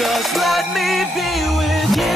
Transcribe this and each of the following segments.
Just let me be with you.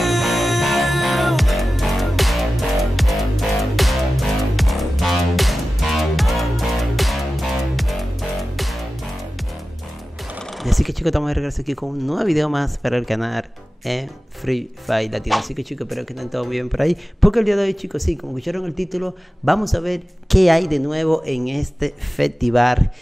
Así que chicos, estamos de regreso aquí con un nuevo video más para el canal en Free Fire Latino. Así que chicos, espero que estén todos bien por ahí. Porque el día de hoy, chicos, sí, como escucharon el título, vamos a ver qué hay de nuevo en este festival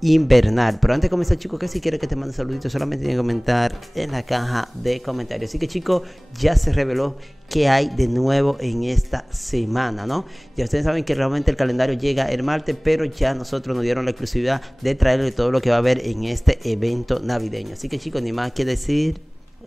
invernal. Pero antes de comenzar, chicos, que si quieres que te mande saluditos, solamente tienes que comentar en la caja de comentarios. Así que, chicos, ya se reveló qué hay de nuevo en esta semana, ¿no? Ya ustedes saben que realmente el calendario llega el martes, pero ya nosotros nos dieron la exclusividad de traerle todo lo que va a haber en este evento navideño. Así que, chicos, ni más que decir.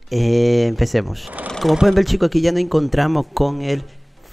Eh, empecemos. Como pueden ver, chicos, aquí ya nos encontramos con el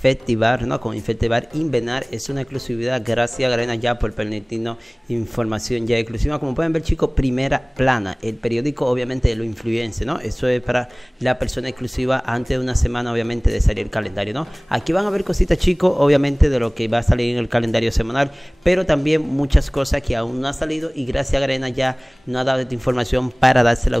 Festival, ¿no? Con el Festival Invenar es una exclusividad gracias Garena ya por permitirnos información ya exclusiva. Como pueden ver, chicos, primera plana. El periódico, obviamente, lo influencia, ¿no? Eso es para la persona exclusiva antes de una semana, obviamente, de salir el calendario, ¿no? Aquí van a ver cositas, chicos, obviamente, de lo que va a salir en el calendario semanal, pero también muchas cosas que aún no ha salido y gracias Garena ya no ha dado esta información para dársela a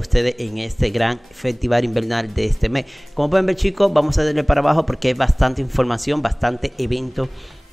ustedes en este gran Festival Invernal de este mes. Como pueden ver, chicos, vamos a darle para abajo porque hay bastante información bastante evento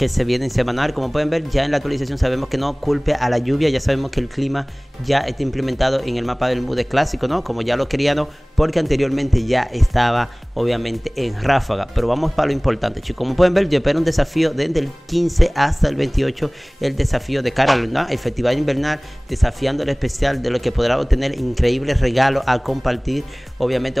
que se viene en semanal. Como pueden ver, ya en la actualización sabemos que no culpe a la lluvia, ya sabemos que el clima ya está implementado en el mapa del MUDE clásico, ¿no? Como ya lo querían, porque anteriormente ya estaba obviamente en ráfaga. Pero vamos para lo importante, chicos. Como pueden ver, yo espero un desafío desde el 15 hasta el 28, el desafío de Carol, ¿no? El festival invernal, desafiando el especial de lo que podrá obtener increíbles regalos a compartir, obviamente,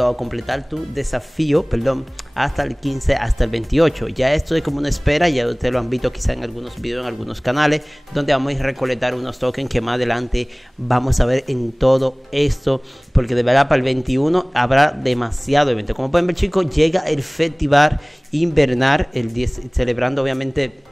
o a completar tu desafío, perdón, hasta el 15, hasta el 28. Ya esto es como una espera, ya ustedes lo han visto quizá en algunos videos, en algunos canales, donde vamos a recolectar unos tokens que más adelante vamos a ver en todo esto, porque de verdad para el 21 habrá demasiado evento. Como pueden ver chicos, llega el festival invernal, el 10, celebrando obviamente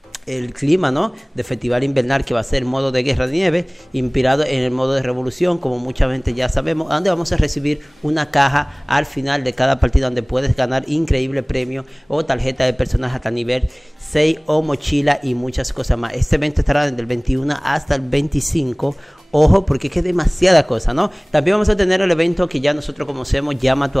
el clima, ¿no? De festival invernal que va a ser modo de guerra de nieve, inspirado en el modo de revolución, como mucha gente ya sabemos, donde vamos a recibir una caja al final de cada partida donde puedes ganar increíble premio o tarjeta de personaje hasta nivel 6 o mochila y muchas cosas más. Este evento estará desde el 21 hasta el 25 Ojo, porque es que es demasiada cosa, ¿no? También vamos a tener el evento que ya nosotros conocemos, llama a tu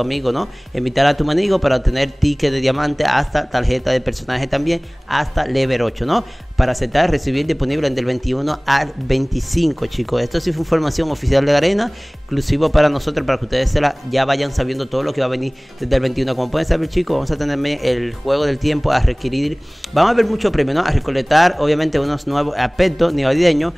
amigo, ¿no? Invitar a tu amigo para obtener ticket de diamante hasta tarjeta de personaje también, hasta level 8, ¿no? Para aceptar, recibir disponible del 21 al 25, chicos. Esto sí fue información oficial de Arena, exclusivo para nosotros, para que ustedes se la, ya vayan sabiendo todo lo que va a venir desde el 21. Como pueden saber, chicos, vamos a tener el juego del tiempo a requerir. Vamos a ver muchos premios, ¿no? A recolectar, obviamente, unos nuevos aspectos navideños.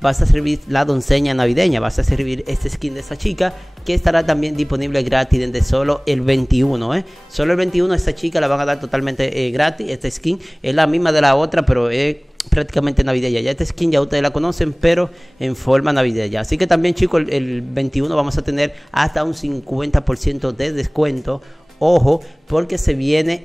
Vas a servir la doncella navideña. Vas a servir este skin de esa chica que estará también disponible gratis desde solo el 21. ¿eh? Solo el 21 esta chica la van a dar totalmente eh, gratis. Esta skin es la misma de la otra, pero es prácticamente navideña. Ya esta skin ya ustedes la conocen, pero en forma navideña. Así que también chicos, el, el 21 vamos a tener hasta un 50% de descuento Ojo, porque se viene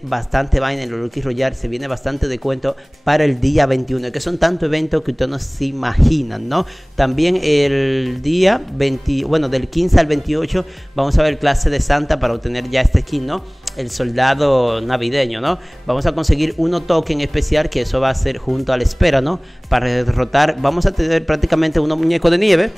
bastante vaina en el Lucky Royale, se viene bastante de cuento para el día 21, que son tantos eventos que ustedes no se imaginan, ¿no? También el día 20, bueno, del 15 al 28 vamos a ver clase de Santa para obtener ya este skin, ¿no? El soldado navideño, ¿no? Vamos a conseguir uno token especial que eso va a ser junto a la espera, ¿no? Para derrotar, vamos a tener prácticamente uno muñeco de nieve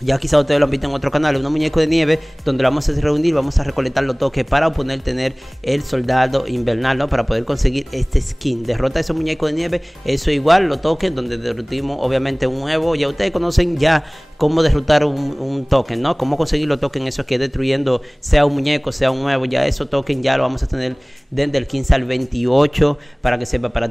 ya quizá ustedes lo han visto en otro canal, un muñeco de nieve donde lo vamos a reunir, vamos a recolectar los toques para poder tener el soldado invernal, ¿no? Para poder conseguir este skin. Derrota ese muñeco de nieve, eso igual, los toques donde derrotimos obviamente un nuevo. Ya ustedes conocen ya cómo derrotar un, token, ¿no? Cómo conseguir los tokens esos que destruyendo, sea un muñeco, sea un nuevo, ya esos tokens ya lo vamos a tener desde el 15 al 28 para que sepa, para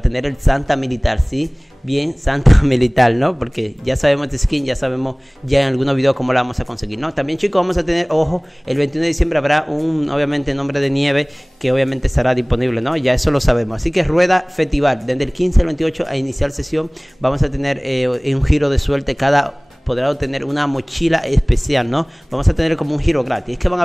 tener el Santa Militar, ¿sí? Bien, Santa Militar, ¿no? Porque ya sabemos este skin, ya sabemos ya en algunos videos cómo la vamos a conseguir, ¿no? También chicos, vamos a tener, ojo, el 21 de diciembre habrá un, obviamente, nombre de nieve que obviamente estará disponible, ¿no? Ya eso lo sabemos. Así que rueda festival, desde el 15 al 28 a iniciar sesión, vamos a tener eh, un giro de suerte cada podrá obtener una mochila especial, ¿no? Vamos a tener como un giro gratis. Es que van a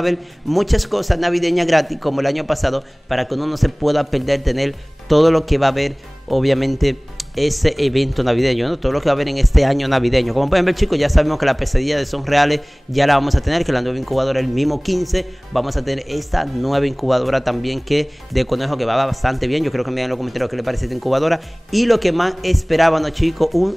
haber muchas cosas navideñas gratis como el año pasado para que uno no se pueda perder tener todo lo que va a haber, obviamente ese evento navideño, ¿no? todo lo que va a haber en este año navideño. Como pueden ver chicos, ya sabemos que la pesadilla de Son Reales ya la vamos a tener, que la nueva incubadora el mismo 15, vamos a tener esta nueva incubadora también que de conejo que va bastante bien, yo creo que me digan en los comentarios qué le parece esta incubadora y lo que más esperaban, ¿no, chicos? Un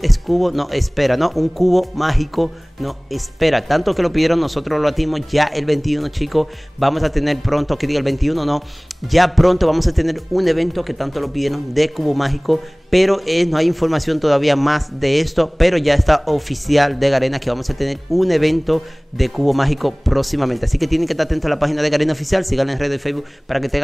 escubo, no, espera, ¿no? Un cubo mágico no espera. Tanto que lo pidieron, nosotros lo atimos ya el 21, chicos. Vamos a tener pronto, que diga el 21, no. Ya pronto vamos a tener un evento que tanto lo pidieron de Cubo Mágico. Pero eh, no hay información todavía más de esto. Pero ya está oficial de Garena que vamos a tener un evento de Cubo Mágico próximamente. Así que tienen que estar atentos a la página de Garena Oficial. Sigan en redes de Facebook para que estén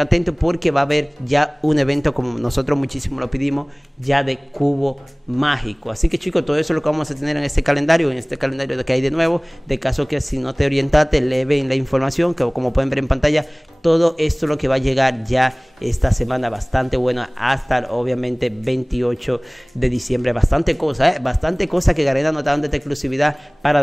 atentos porque va a haber ya un evento como nosotros muchísimo lo pedimos ya de Cubo Mágico. Así que chicos, todo eso es lo que vamos a tener en este calendario, en este calendario de que hay de nuevo. De caso que si no te orientaste, le ven la información que como pueden ver en pantalla, todo esto es lo que va a llegar ya esta semana bastante buena hasta obviamente 28 de diciembre. Bastante cosa, ¿eh? bastante cosa que Garena nos está dando esta exclusividad para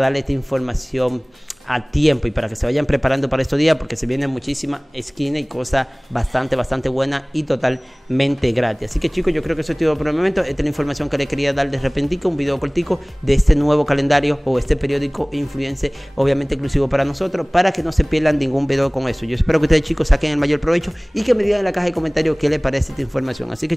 darle esta información a tiempo y para que se vayan preparando para estos días porque se viene muchísima esquina y cosa bastante, bastante buena y totalmente gratis. Así que chicos, yo creo que eso es todo por el momento. Esta es la información que les quería dar de repentico, un video cortico de este nuevo calendario o este periódico influencer, obviamente exclusivo para nosotros, para que no se pierdan ningún video con eso. Yo espero que ustedes chicos saquen el mayor provecho y que me digan en la caja de comentarios qué les parece esta información. Así que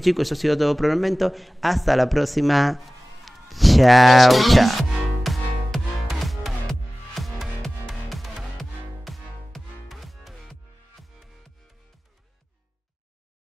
chicos, eso ha sido todo por el momento. Hasta la próxima. Chao, chao.